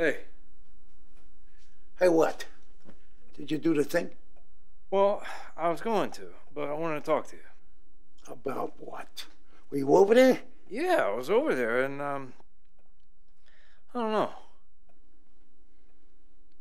Hey. Hey, what? Did you do the thing? Well, I was going to, but I wanted to talk to you. About what? Were you over there? Yeah, I was over there, and um, I don't know.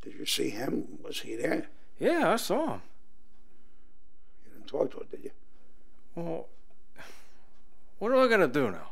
Did you see him? Was he there? Yeah, I saw him. You didn't talk to him, did you? Well, what am I gonna do now?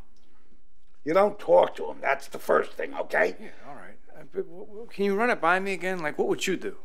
You don't talk to him. That's the first thing, okay? Yeah, all right. But w- w- Can you run it by me again? Like, what would you do?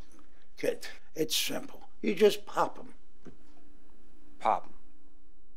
Kid, it's simple. You just pop him. Pop him.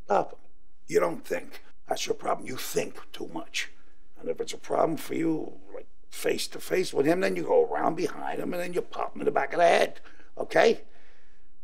Pop him. You don't think. That's your problem. You think too much. And if it's a problem for you, like face to face with him, then you go around behind him and then you pop him in the back of the head. Okay?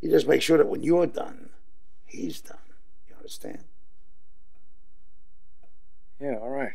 You just make sure that when you're done, he's done. You understand? Yeah, all right.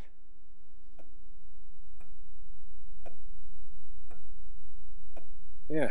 Yeah.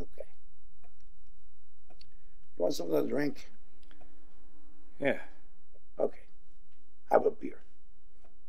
Okay. You want something to drink? Yeah. Okay. Have a beer.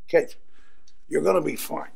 Kid, you're gonna be fine.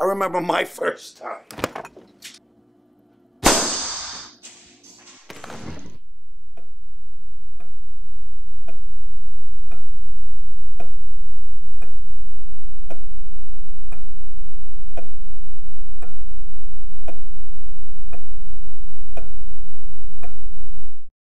I remember my first time.